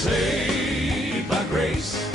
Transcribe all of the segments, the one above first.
saved by grace.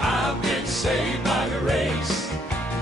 I've been saved by grace.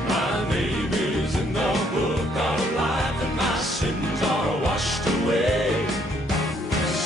My name is in the book of life, and my sins are washed away.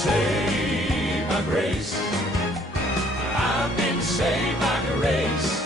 Saved by grace. I've been saved by grace.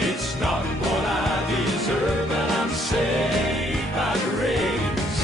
It's not what I deserve, but I'm saved by grace.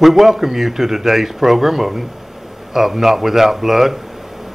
We welcome you to today's program of, of Not Without Blood.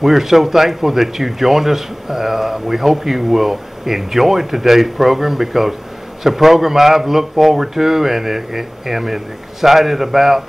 We are so thankful that you joined us. Uh, we hope you will enjoy today's program because it's a program I've looked forward to and am excited about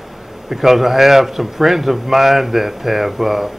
because I have some friends of mine that have uh,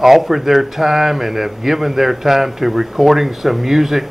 offered their time and have given their time to recording some music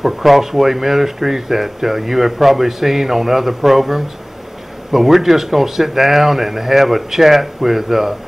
for Crossway Ministries that uh, you have probably seen on other programs. But we're just going to sit down and have a chat with uh,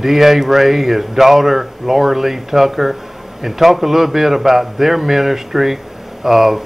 D.A. Ray, his daughter, Laura Lee Tucker, and talk a little bit about their ministry of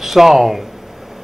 song,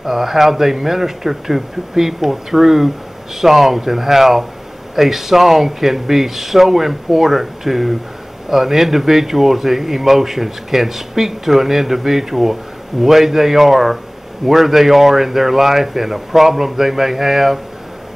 uh, how they minister to people through songs, and how a song can be so important to an individual's emotions, can speak to an individual way they are, where they are in their life, and a problem they may have,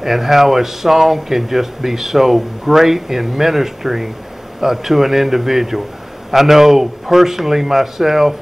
and how a song can just be so great in ministering uh, to an individual. I know personally myself,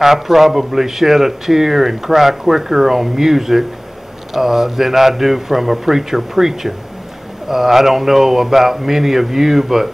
I probably shed a tear and cry quicker on music uh, than I do from a preacher preaching. Uh, I don't know about many of you, but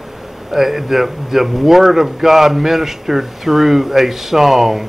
uh, the the Word of God ministered through a song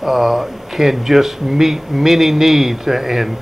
uh, can just meet many needs and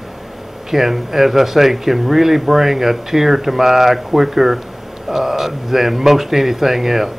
can, as I say, can really bring a tear to my eye quicker uh, than most anything else.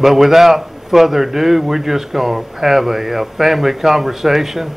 But without further ado, we're just going to have a, a family conversation,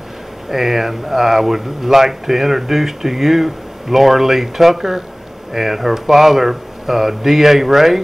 and I would like to introduce to you Laura Lee Tucker and her father, uh, D.A. Ray.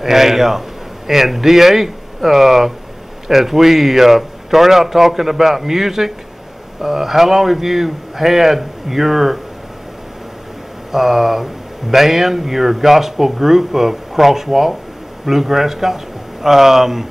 Hey, And- y'all. And D.A., uh, as we uh, start out talking about music, uh, how long have you had your uh, band, your gospel group of Crosswalk Bluegrass Gospel? Um,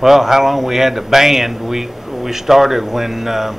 well, how long we had the band? We we started when um,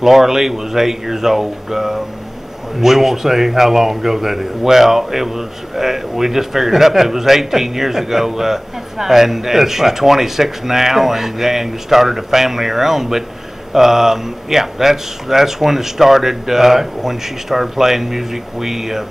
Laura Lee was eight years old. Um, We won't say how long ago that is. Well, it was. Uh, we just figured it up. It was 18 years ago, uh, That's fine. and, and That's she's fine. 26 now, and, and started a family of her own. But um, yeah, that's that's when it started. Uh, right. When she started playing music, we uh,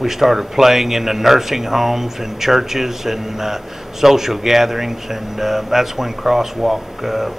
we started playing in the nursing homes and churches and uh, social gatherings, and uh, that's when Crosswalk uh,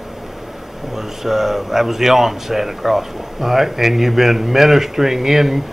was. Uh, that was the onset of Crosswalk. All right, and you've been ministering in,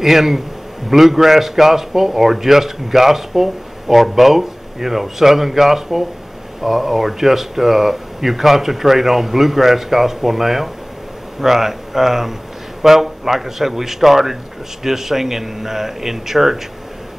in bluegrass gospel or just gospel or both, you know, southern gospel? Uh, or just, uh, you concentrate on bluegrass gospel now? Right. Um, well, like I said, we started just singing uh, in church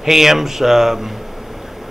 hymns, um,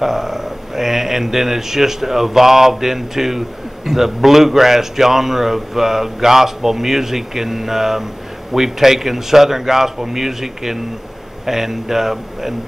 uh, and, and then it's just evolved into the bluegrass genre of uh, gospel music, and um, we've taken Southern gospel music and and uh, and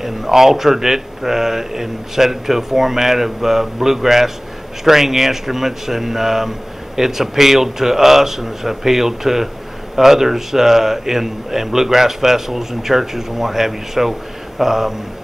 and altered it uh, and set it to a format of uh, bluegrass string instruments, and um, it's appealed to us and it's appealed to others uh, in in bluegrass festivals and churches and what have you. So. Um,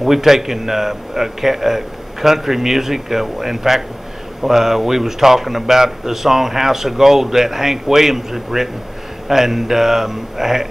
we've taken uh, ca- country music. Uh, in fact, uh, we was talking about the song "House of Gold" that Hank Williams had written, and um, uh,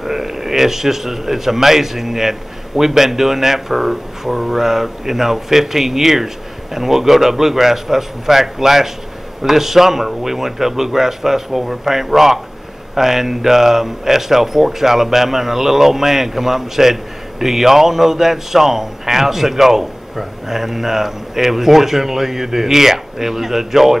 it's just it's amazing that we've been doing that for for uh, you know 15 years, and we'll go to a bluegrass festival. In fact, last this summer we went to a bluegrass festival over at Paint Rock, and um, Estelle Forks, Alabama, and a little old man come up and said, "Do y'all know that song, House of Gold?" Right. And um, it was Fortunately, you did. yeah, it was a joy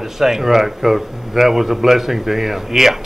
to sing. Right, because that was a blessing to him. Yeah.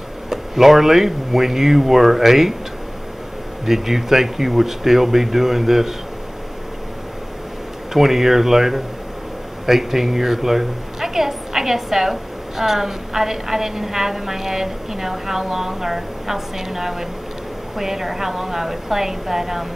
Laura Lee, when you were eight, did you think you would still be doing this 20 years later? 18 years later? I guess I guess so. Um, I didn't I didn't have in my head you know how long or how soon I would quit or how long I would play, but um,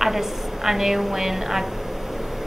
I just I knew when I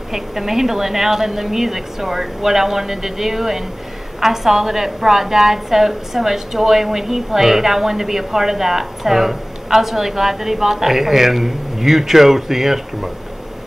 picked the mandolin out in the music store what I wanted to do, and I saw that it brought Dad so so much joy when he played. Right. I wanted to be a part of that, so Right. I was really glad that he bought that for me. And, and you chose the instrument.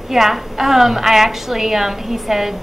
Yeah, um, I actually, um, he said,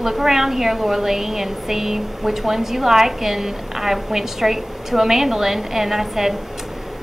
look around here, Laura Lee, and see which ones you like. And I went straight to a mandolin, and I said,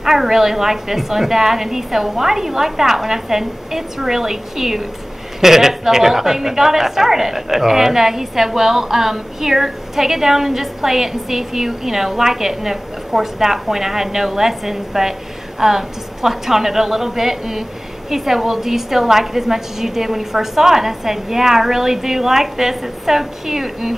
I really like this one, Dad. And he said, Well, why do you like that one? I said, It's really cute. That's the whole thing that got it started. All and uh, he said, Well, um, here, take it down and just play it and see if you, you know, like it. And of, of course, at that point, I had no lessons, but um, just plucked on it a little bit. And he said, Well, do you still like it as much as you did when you first saw it? And I said, Yeah, I really do like this. It's so cute. And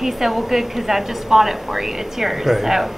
he said, Well, good, because I just bought it for you. It's yours. Great. So,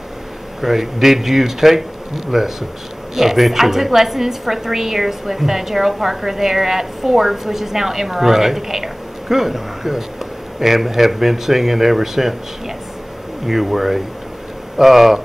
Great. Did you take lessons yes, eventually? I took lessons for three years with uh, Gerald Parker there at Forbes, which is now Emerald Right. in Decatur. Good, good. And have been singing ever since Yes. you were eight. Uh,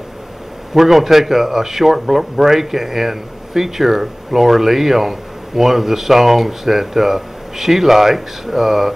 we're going to take a, a short bl- break and feature Laura Lee on one of the songs that uh, she likes, uh,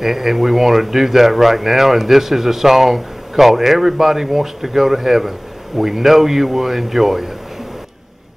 and, and we want to do that right now. And this is a song called "Everybody Wants to Go to Heaven." We know you will enjoy it.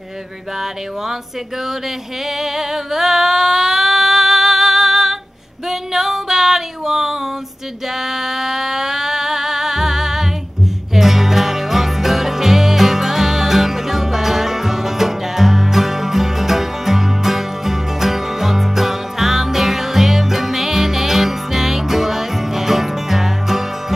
Everybody wants to go to heaven, but nobody wants to die.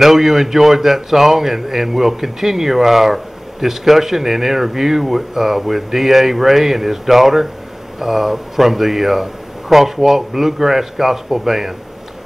Know you enjoyed that song, and, and we'll continue our discussion and interview with, uh, with D.A. Ray and his daughter uh, from the uh, Crosswalk Bluegrass Gospel Band.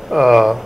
Uh,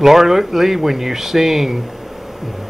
Laura Lee, when you sing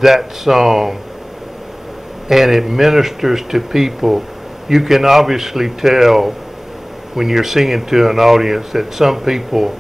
that song and it ministers to people, you can obviously tell when you're singing to an audience that some people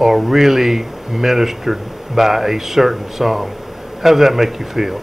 are really ministered by a certain song. How does that make you feel?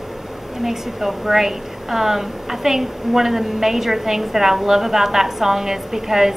It makes me feel great. Um, I think one of the major things that I love about that song is because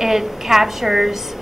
it captures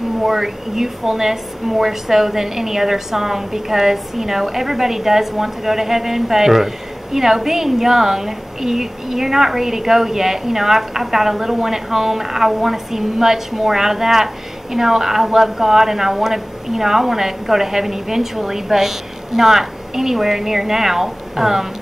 more youthfulness more so than any other song because you know everybody does want to go to heaven but Right. you know being young you you're not ready to go yet you know I've, I've got a little one at home i want to see much more out of that you know i love god and i want to you know i want to go to heaven eventually but not anywhere near now. Um,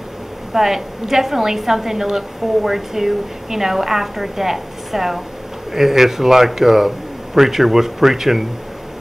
but definitely something to look forward to you know after death so. It's like uh preacher was preaching,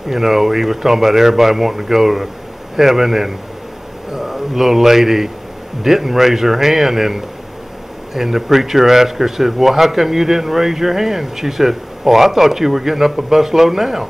you know, he was talking about everybody wanting to go to heaven and uh, little lady didn't raise her hand and and the preacher asked her, said, well, how come you didn't raise your hand? She said, oh, I thought you were getting up a busload now.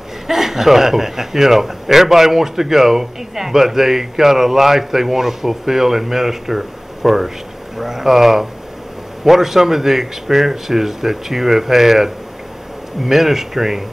So, you know, everybody wants to go, Exactly. but they got a life they want to fulfill and minister first. Right. Uh, what are some of the experiences that you have had ministering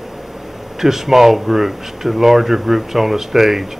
to small groups, to larger groups on the stage?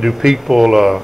Do people uh,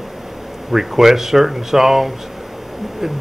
request certain songs?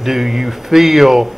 Do you feel,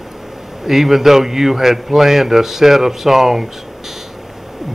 even though you had planned a set of songs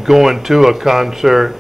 going to a concert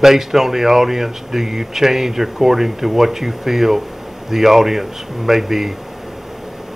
based on the audience, do you change according to what you feel the audience may be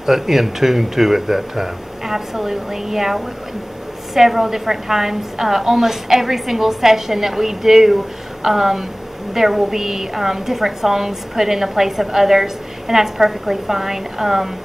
uh, in tune to at that time? Absolutely, yeah. W- w- Several different times, uh, almost every single session that we do, um, there will be um, different songs put in the place of others, and that's perfectly fine. Um,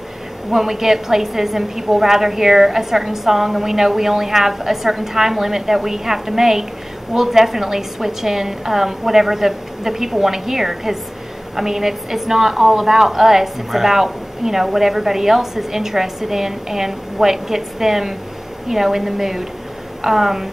when we get places and people rather hear a certain song and we know we only have a certain time limit that we have to make, we'll definitely switch in um, whatever the, the people want to hear because I mean, it's it's not all about us. It's Right. about you know what everybody else is interested in and what gets them, you know, in the mood. Um,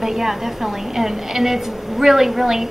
but yeah, definitely, and and it's really really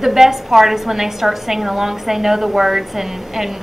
the best part is when they start singing along because they know the words and and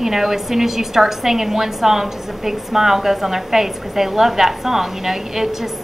you know as soon as you start singing one song, just a big smile goes on their face because they love that song. You know, it just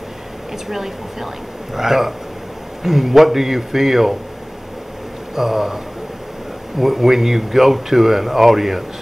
it's really fulfilling. right. Uh, what do you feel uh, w- when you go to an audience?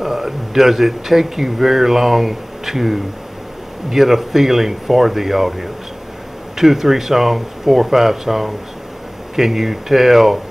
Uh, does it take you very long to get a feeling for the audience? Two, three songs, four, five songs. Can you tell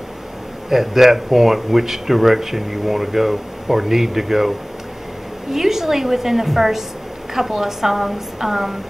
at that point which direction you want to go or need to go? Usually within the first couple of songs, um,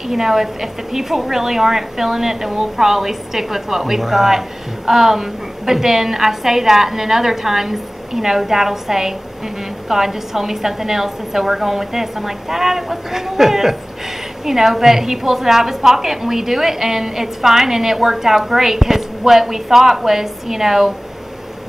you know, if, if the people really aren't feeling it, then we'll probably stick with what we've Right. got. Um, but then I say that, and then other times, you know, Dad will say, Mm-mm, God just told me something else, and so we're going with this. I'm like, Dad, it wasn't on the list. You know, but he pulls it out of his pocket and we do it, and it's fine, and it worked out great because what we thought was, you know,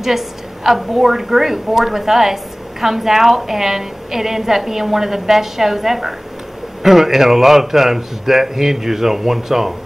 just a bored group, bored with us, comes out and it ends up being one of the best shows ever. and a lot of times that hinges on one song.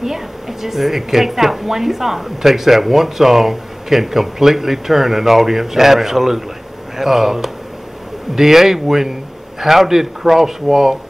Yeah, it just It can- takes that one song. takes that one song, can completely turn an audience around. Absolutely. Uh, Absolutely. DA, when, how did Crosswalk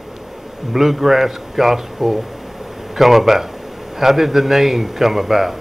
Bluegrass Gospel come about? How did the name come about?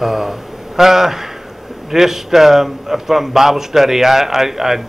Uh, Uh, just um, from Bible study, I, I,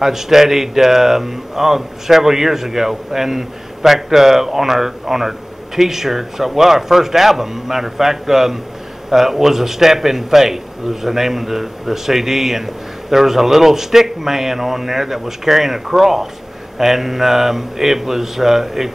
I, studied um, oh, several years ago, and in fact, uh, on our on our T-shirts, uh, well, our first album, matter of fact, um, uh, was a step in faith. Was the name of the, the CD, and there was a little stick man on there that was carrying a cross, and um, it was uh, it,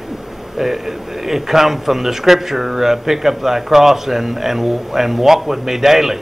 it, it come from the scripture, uh, pick up thy cross and and and walk with me daily,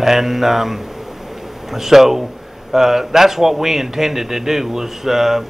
and um, so uh, that's what we intended to do was uh,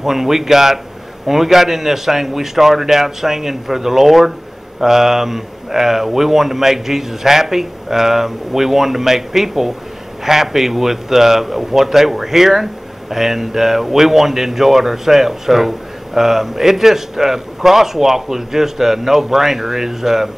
when we got when we got in this thing we started out singing for the lord. Um, uh, we wanted to make jesus happy. Um, we wanted to make people happy with uh, what they were hearing and uh, we wanted to enjoy it ourselves so um, it just uh, crosswalk was just a no-brainer is uh,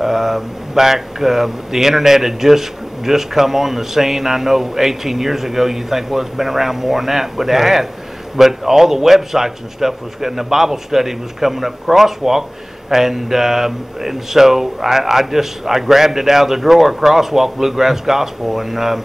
um, back, uh, the internet had just just come on the scene. I know 18 years ago, you think, well, it's been around more than that, but it Right. had. But all the websites and stuff was, and the Bible study was coming up Crosswalk, and um, and so I, I just I grabbed it out of the drawer, Crosswalk Bluegrass Gospel, and um,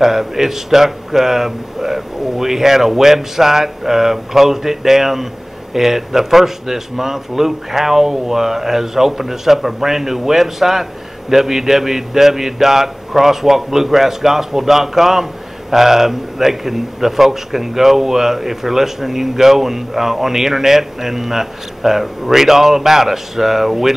uh, it's stuck. Uh, uh, we had a website, uh, closed it down at the first of this month. Luke Howell uh, has opened us up a brand new website, www.crosswalkbluegrassgospel.com. Um, they can, the folks can go, uh, if you're listening, you can go and uh, on the internet and uh, uh, read all about us. Uh, we'd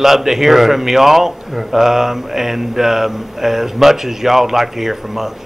love to hear Right. from y'all, Right. um, and um, as much as y'all would like to hear from us.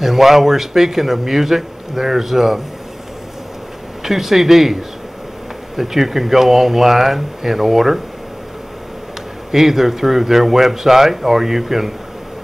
And while we're speaking of music, there's uh, two CDs that you can go online and order, either through their website or you can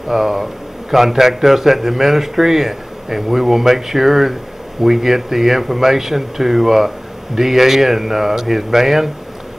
uh, contact us at the ministry and, and we will make sure we get the information to uh, DA and uh, his band.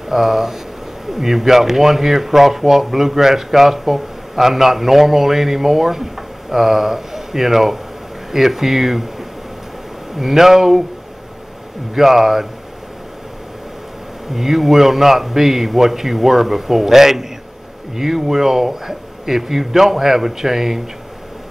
Uh, You've got one here, Crosswalk Bluegrass Gospel. I'm not normal anymore. Uh, You know, if you know God, you will not be what you were before Amen. you will, if you don't have a change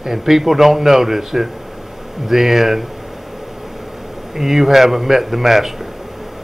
and people don't notice it, then you haven't met the master.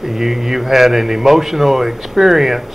You, you've had an emotional experience,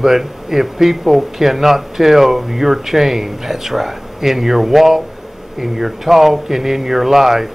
but if people cannot tell your change That's right. in your walk, in your talk, and in your life,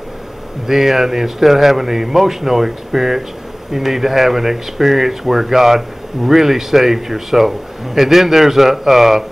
then instead of having an emotional experience, you need to have an experience where God really saved your soul. And then there's a, uh,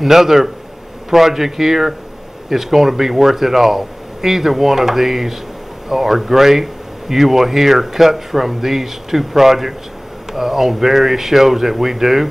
another project here. It's going to be worth it all. Either one of these are great. You will hear cuts from these two projects uh, on various shows that we do.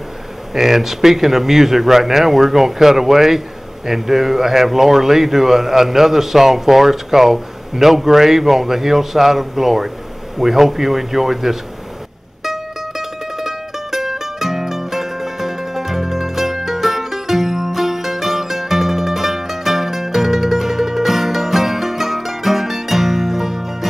And speaking of music right now, we're going to cut away and do have Laura Lee do a, another song for us called No Grave on the Hillside of Glory. We hope you enjoyed this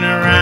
tears.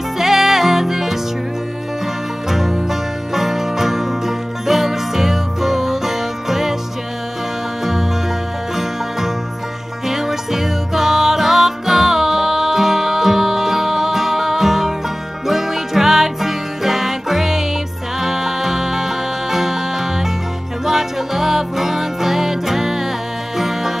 And watch loved ones let down.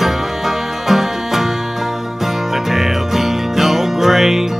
But there'll be no grave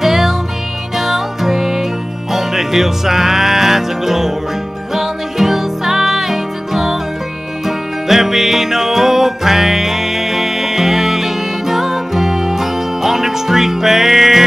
There'll be no grave on the hillsides of glory. on the hillsides of glory. There'll be no There'll pain be no pain on them street paved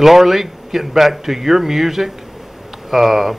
Laura Lee, getting back to your music, uh,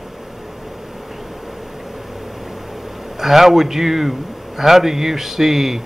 how would you, how do you see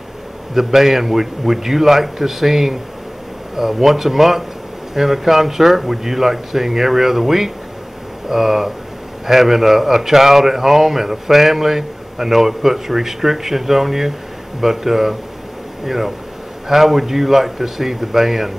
the band? Would, would you like to sing uh, once a month in a concert? Would you like to sing every other week? Uh, having a, a child at home and a family, I know it puts restrictions on you, but, uh, you know, how would you like to see the band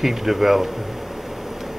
keep developing?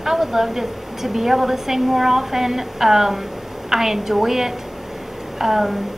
I would love to, to be able to sing more often. Um, I enjoy it. Um,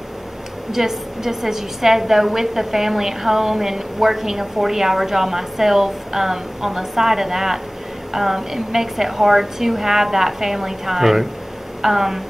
just just as you said though, with the family at home and working a 40-hour job myself um, on the side of that, um, it makes it hard to have that family time. Um,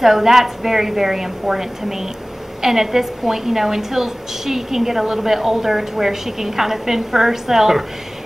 so that's very very important to me. And at this point, you know, until she can get a little bit older to where she can kind of fend for herself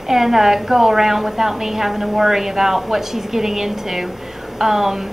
and uh, go around without me having to worry about what she's getting into. Um,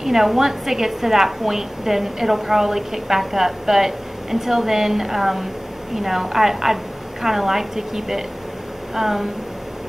you know, once it gets to that point, then it'll probably kick back up. But until then, um, you know, I, I'd kind of like to keep it um,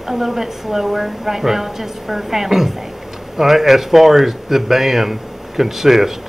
a little bit slower right, Right. now, just for family's sake. All right, as far as the band consists,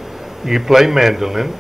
you play mandolin,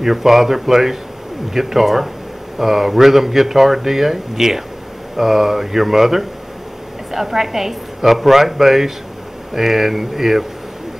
your father plays guitar, uh, rhythm guitar, DA, Yeah. Uh, your mother, It's upright bass. upright bass, and if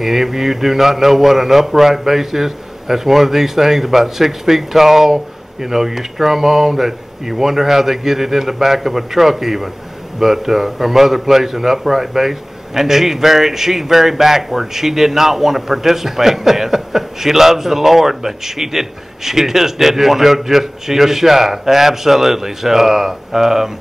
any of you do not know what an upright bass is, that's one of these things about six feet tall, you know, you strum on that you wonder how they get it in the back of a truck even. But uh, her mother plays an upright bass. And she's very she's very backward. She did not want to participate in this. She loves the Lord, but she did she just didn't want to. Just, she just shy. Absolutely. So um,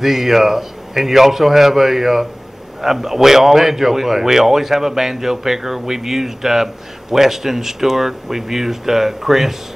The, uh, and you also have a, uh, uh, we all banjo we, player. we always have a banjo picker. We've used uh, Weston Stewart. We've used uh, Chris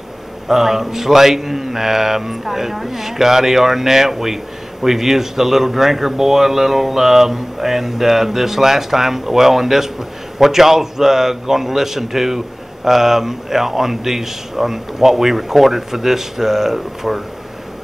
uh, Slayton, um, Scotty uh, Arnett. Scotty Arnett. We we've used the little drinker boy a little, um, and uh, this last time, well, and this, what y'all's uh, going to listen to um, on these on what we recorded for this uh, for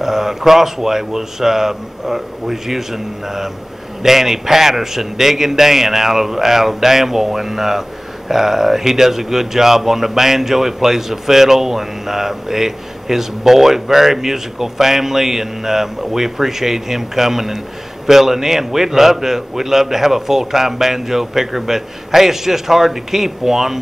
uh, Crossway was um, uh, was using um, Danny Patterson, digging Dan out of out of Danville, and uh, uh, he does a good job on the banjo. He plays the fiddle, and uh, he, his boy, very musical family, and um, we appreciate him coming and filling in. We'd love to we'd love to have a full time banjo picker, but hey, it's just hard to keep one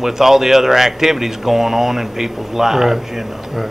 with all the other activities going on in people's lives, Right. you know.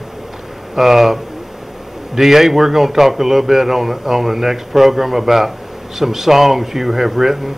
right. Uh, DA, we're going to talk a little bit on, the- on the next program about some songs you have written.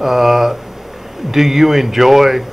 Uh, do you enjoy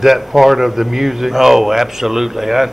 that part of the music? Oh, absolutely. I,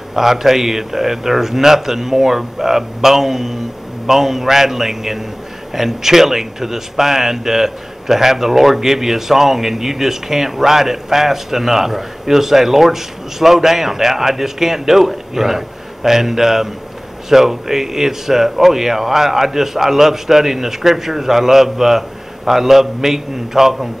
I'll tell you, there's nothing more uh, bone bone rattling and and chilling to the spine to to have the Lord give you a song and you just can't write it fast enough. Right. You'll say, "Lord, s- slow down. I I just can't do it." You Right. know, and. Um, so it's uh, oh yeah I, I just I love studying the scriptures I love uh, I love meeting talking to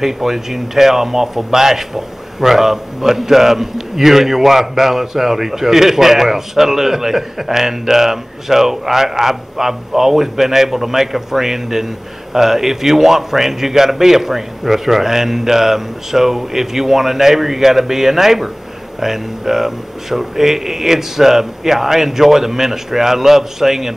people as you can tell I'm awful bashful Right. uh, but um, You yeah. and your wife balance out each other quite Yeah, well. Absolutely. and um, so I, I've, I've always been able to make a friend, and uh, if you want friends, you got to be a friend. That's right. And um, so if you want a neighbor, you got to be a neighbor. And um, so i it's, um yeah, I enjoy the ministry. I love singing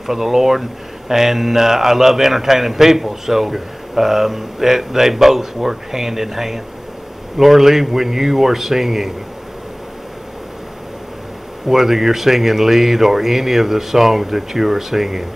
for the Lord, and uh, I love entertaining people. So um, they, they both work hand in hand. Laura Lee, when you are singing, whether you're singing lead or any of the songs that you are singing,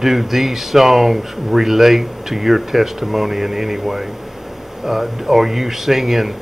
do these songs relate to your testimony in any way? Uh, are you singing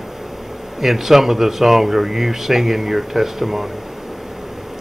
in some of the songs? Are you singing your testimony?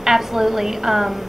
Absolutely. Um,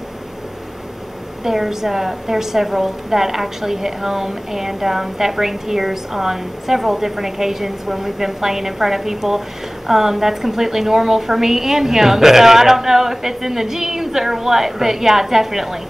there's uh, there's several that actually hit home and um, that bring tears on several different occasions when we've been playing in front of people. Um, that's completely normal for me and him. So I don't know if it's in the genes or what, but yeah, definitely.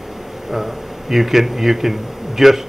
Uh, you can you can just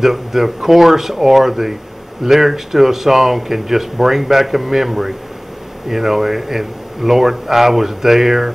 the the chorus or the lyrics to a song can just bring back a memory, you know. And, and Lord, I was there.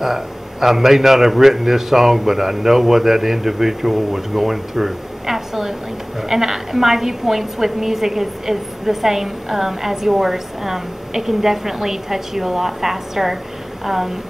Uh, I may not have written this song, but I know what that individual was going through. Absolutely. And I, my viewpoints with music is, is the same um, as yours. Um, it can definitely touch you a lot faster um,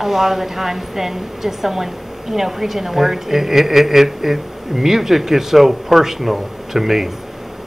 a lot of the times than just someone, you know, preaching the word to you. It, it, it, it, music is so personal to me.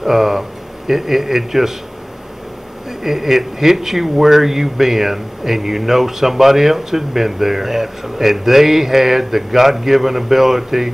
Uh, it, it, it just it, it hits you where you've been, and you know somebody else has been there, Absolutely. and they had the God-given ability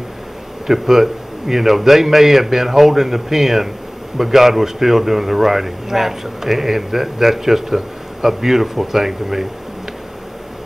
to put. You know, they may have been holding the pen, but God was still doing the writing. Right. Absolutely. And, and that, that's just a, a beautiful thing to me.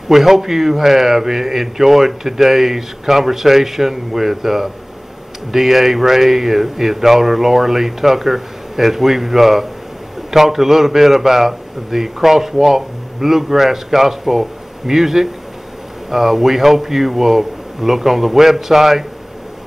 We hope you have e- enjoyed today's conversation with uh, D.A. Ray, his his daughter Laura Lee Tucker, as we've uh, talked a little bit about the Crosswalk Bluegrass Gospel music. Uh, We hope you will look on the website.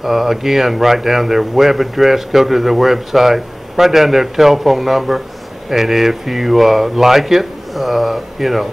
Uh, Again, write down their web address, go to their website, write down their telephone number, and if you uh, like it, uh, you know,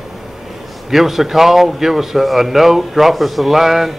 give us a call, give us a, a note, drop us a line.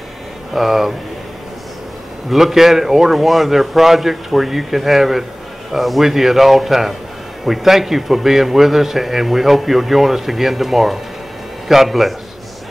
Uh, look at it, order one of their projects where you can have it uh, with you at all times. We thank you for being with us, and we hope you'll join us again tomorrow. God bless.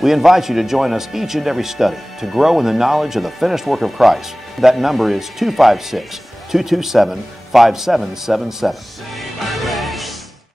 We invite you to join us each and every study to grow in the knowledge of the finished work of Christ. That number is 256 227 5777.